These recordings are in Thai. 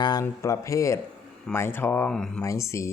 งานประเภท ไหมทอง ไหมสี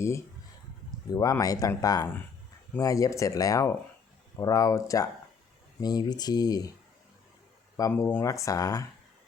หรือว่าไหมต่างๆ เมื่อเย็บเสร็จแล้ว เราจะมีวิธีบำรุงรักษา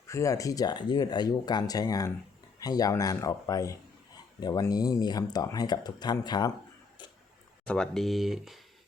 เพื่อที่จะยืดอายุการใช้งานให้ยาวนานออกไป เดี๋ยววันนี้มีคำตอบให้กับทุกท่านครับ สวัสดี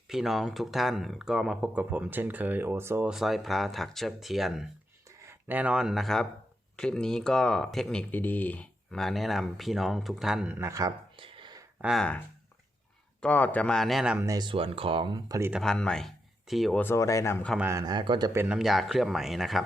พี่น้องทุกท่านก็มาพบกับผมเช่นเคยโอโซสร้อยพระถักเชือกเทียน แน่นอนนะครับ คลิปนี้ก็เทคนิคดีๆ มาแนะนำพี่น้องทุกท่านนะครับอ่าก็จะมาแนะนำในส่วนของผลิตภัณฑ์ใหม่ ที่โอโซได้นำเข้ามานะก็จะเป็นน้ำยาเคลือบไหมนะครับ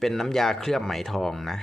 เป็นน้ำยาเคลือบไหมทองนะ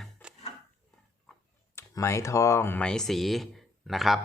ไหมทอง ไหมสีนะครับ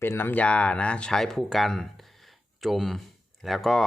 เป็นน้ำยานะใช้ผู้กันจุ่มแล้วก็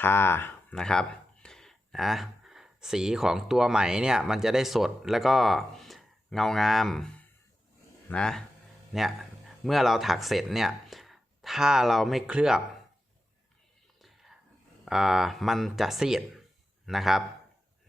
ทานะครับนะสีของตัวไหมเนี่ยมันจะได้สดแล้วก็ เงางามนะเนี่ยเมื่อเราถักเสร็จเนี่ยถ้าเราไม่เคลือบอมันจะซีดนะครับ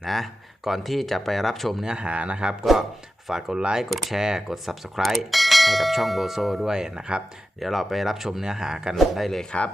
นะก่อนที่จะไปรับชมเนื้อหานะครับ ก็ฝากกดไลค์กดแชร์กด Subscribe ให้กับช่องโบโซด้วยนะครับ เดี๋ยวเราไปรับชมเนื้อหากันได้เลยครับ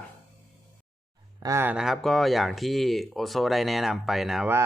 อ่านะครับก็อย่างที่โอโซได้แนะนำไปนะว่า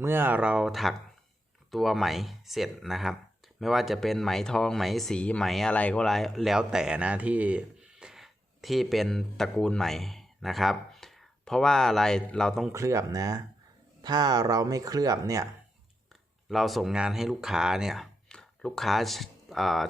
เมื่อเราถัก ตัวไหมเสร็จนะครับ ไม่ว่าจะเป็นไหมทองไหมสีไหมอะไรก็แล้วแต่นะที่ที่เป็นตระกูลไหมนะครับ เพราะว่าอะไรเราต้องเคลือบนะ ถ้าเราไม่เคลือบเนี่ยเราส่งงานให้ลูกค้าเนี่ยลูกค้า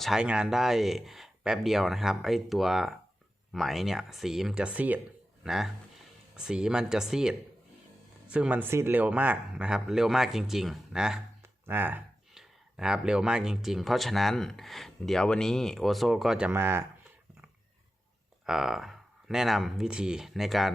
ใช้งานได้แป๊บเดียวนะครับไอตัวไหมเนี่ยสีมันจะซีดนะสีมันจะซีด ซึ่งมันซีดเร็วมากนะครับ เร็วมากจริง ๆ นะ นะนะครับเร็วมากจริง ๆ เพราะฉะนั้นเดี๋ยววันนี้โอโซก็จะมาแนะนำวิธีในการ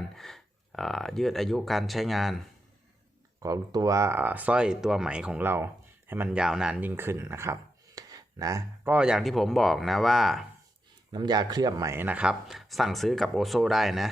ยืดอายุการใช้งานของตัวสร้อยตัวไหมของเราให้มันยาวนานยิ่งขึ้นนะครับนะก็อย่างที่ผมบอกนะว่าน้ำยาเคลือบไหมนะครับ สั่งซื้อกับโอโซได้นะ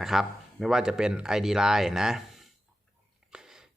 นะครับ ไม่ว่าจะเป็น ID Line นะ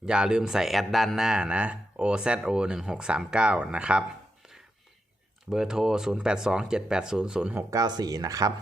อย่าลืมใส่แอดด้านหน้านะ OZO 1 6 3 9นะครับ เบอร์โทร 0827800694 นะครับ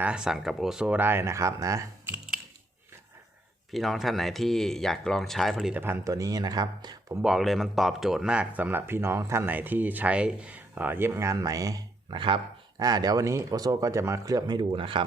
นะ สั่งกับโอโซได้นะครับนะ พี่น้องท่านไหนที่อยากลองใช้ผลิตภัณฑ์ตัวนี้นะครับ ผมบอกเลยมันตอบโจทย์มากสำหรับพี่น้องท่านไหนที่ใช้เย็บงานไหมนะครับ อ่า เดี๋ยววันนี้โอโซก็จะมาเคลือบให้ดูนะครับ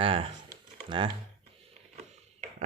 อ่า นะ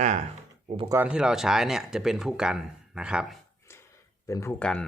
อ่าอุปกรณ์ที่เราใช้เนี่ยจะเป็นผู้กันนะครับ เป็นผู้กัน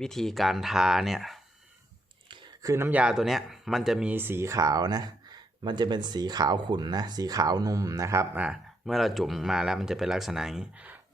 วิธีการทาเนี่ยคือน้ำยาตัวเนี้ยมันจะมีสีขาวนะมันจะเป็นสีขาวขุ่นนะสีขาวนุ่มนะครับอ่าเมื่อเราจุ่มมาแล้วมันจะเป็นลักษณะอย่างนี้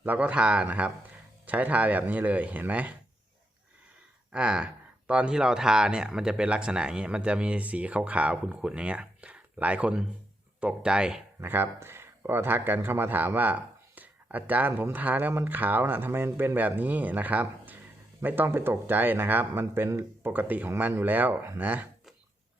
เราก็ทานะครับ ใช้ทาแบบนี้เลยเห็นไหมอ่า ตอนที่เราทาเนี่ยมันจะเป็นลักษณะอย่างนี้มันจะมีสีขาวๆขุ่นๆอย่างเงี้ยหลายคนตกใจนะครับ ก็ทักกันเข้ามาถามว่า อาจารย์ผมทาแล้วมันขาวนะทำไมมันเป็นแบบนี้นะครับ ไม่ต้องไปตกใจนะครับ มันเป็นปกติของมันอยู่แล้วนะ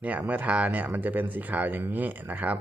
เนี่ยเมื่อทาเนี่ยมันจะเป็นสีขาวอย่างนี้นะครับ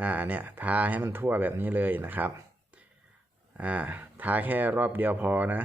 อ่าเนี่ยทาให้มันทั่วแบบนี้เลยนะครับอ่าทาแค่รอบเดียวพอนะ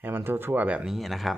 ให้มันทั่วๆแบบนี้นะครับ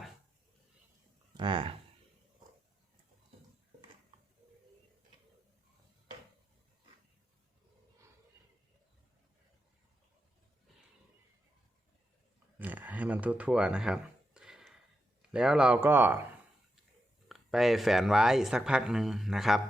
อ่า เนี่ยให้มันทั่วๆนะครับ แล้วเราก็ไปแฝนไว้สักพักหนึ่งนะครับ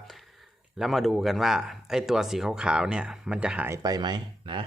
แล้วมาดูกันว่าไอ้ตัวสีขาวๆเนี่ยมันจะหายไปไหมนะ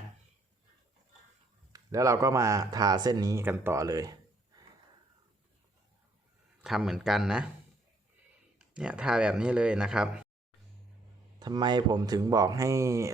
แล้วเราก็มาทาเส้นนี้กันต่อเลยทำเหมือนกันนะ เนี่ยทาแบบนี้เลยนะครับทำไมผมถึงบอกให้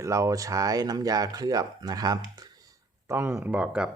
เราใช้น้ำยาเคลือบนะครับ ต้องบอกกับ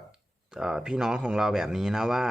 พี่น้องของเราแบบนี้นะว่า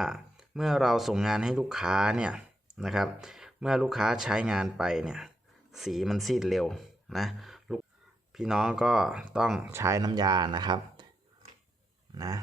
เมื่อเราส่งงานให้ลูกค้าเนี่ยนะครับ เมื่อลูกค้าใช้งานไปเนี่ยสีมันซีดเร็วนะลูกพี่น้องก็ต้องใช้น้ำยานะครับนะ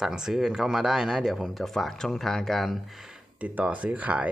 สั่งซื้อกันเข้ามาได้นะ เดี๋ยวผมจะฝากช่องทางการติดต่อซื้อขาย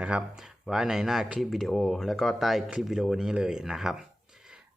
นะครับ ไว้ในหน้าคลิปวิดีโอ แล้วก็ใต้คลิปวิดีโอนี้เลยนะครับ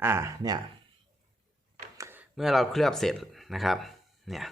อ่าเนี่ยเมื่อเราเคลือบเสร็จนะครับเนี่ย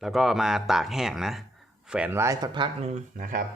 แล้วก็มาตากแห้งนะ แฝนไว้สักพักหนึงนะครับ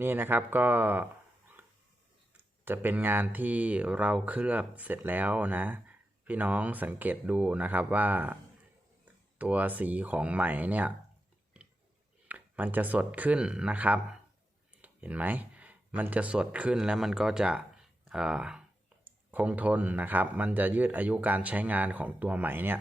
นี่นะครับก็ จะเป็นงานที่เราเคลือบเสร็จแล้วนะ พี่น้องสังเกตดูนะครับว่า ตัวสีของไหมเนี่ย มันจะสดขึ้นนะครับ เห็นไหม มันจะสดขึ้นแล้วมันก็จะคงทนนะครับ มันจะยืดอายุการใช้งานของตัวไหมเนี่ย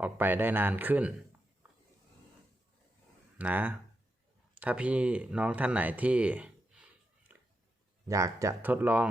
ออกไปได้นานขึ้น นะ ถ้าพี่น้องท่านไหนที่ อยากจะทดลอง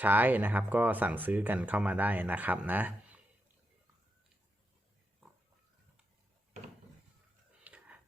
ใช้นะครับ ก็สั่งซื้อกันเข้ามาได้นะครับนะ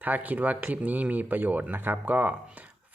ถ้าคิดว่าคลิปนี้มีประโยชน์นะครับ ก็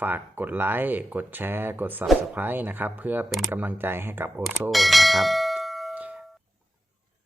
ฝากกดไลค์ กดแชร์ กด Subscribe นะครับ เพื่อเป็นกำลังใจให้กับโอโซนะครับ